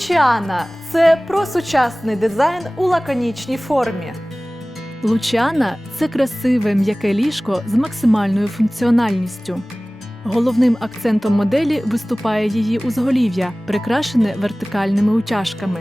Лучіана це про сучасний дизайн у лаконічній формі. Лучана це красиве м'яке ліжко з максимальною функціональністю. Головним акцентом моделі виступає її узголів'я, прикрашене вертикальними утяжками.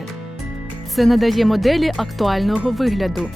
Це надає моделі актуального вигляду.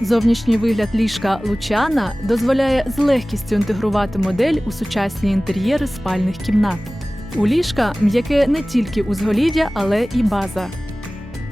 Зовнішній вигляд ліжка Лучана дозволяє з легкістю інтегрувати модель у сучасні інтер'єри спальних кімнат. У ліжка м'яке не тільки узголів'я, але і база.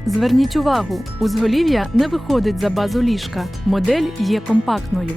Зверніть увагу, узголів'я не виходить за базу ліжка, модель є компактною.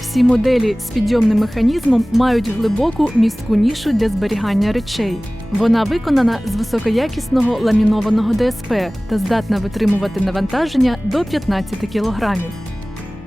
Всі моделі з підйомним механізмом мають глибоку містку нішу для зберігання речей. Вона виконана з високоякісного ламінованого ДСП та здатна витримувати навантаження до 15 кг.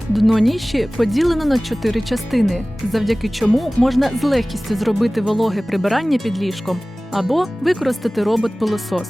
Дно ніші поділено на чотири частини, завдяки чому можна з легкістю зробити вологе прибирання під ліжком або використати робот-пилосос.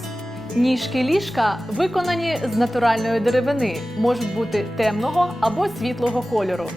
Ніжки ліжка виконані з натуральної деревини, можуть бути темного або світлого кольору.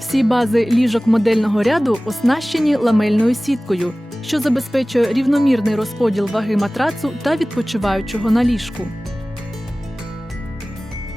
Всі бази ліжок модельного ряду оснащені ламельною сіткою, що забезпечує рівномірний розподіл ваги матрацу та відпочиваючого на ліжку.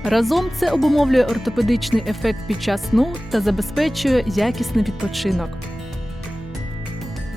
Разом це обумовлює ортопедичний ефект під час сну та забезпечує якісний відпочинок.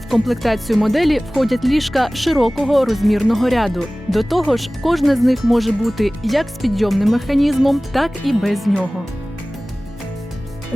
В комплектацію моделі входять ліжка широкого розмірного ряду. До того ж, кожне з них може бути як з підйомним механізмом, так і без нього.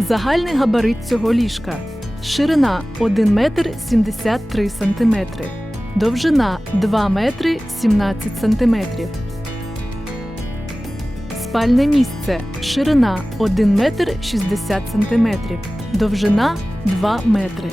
Загальний габарит цього ліжка. Ширина 1 метр 73 сантиметри. Довжина 2 метри 17 сантиметрів. Спальне місце. Ширина 1 метр 60 сантиметрів. Довжина 2 метри.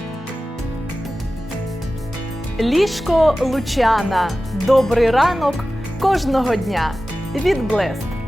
Ліжко Лучана. Добрий ранок кожного дня від Блест.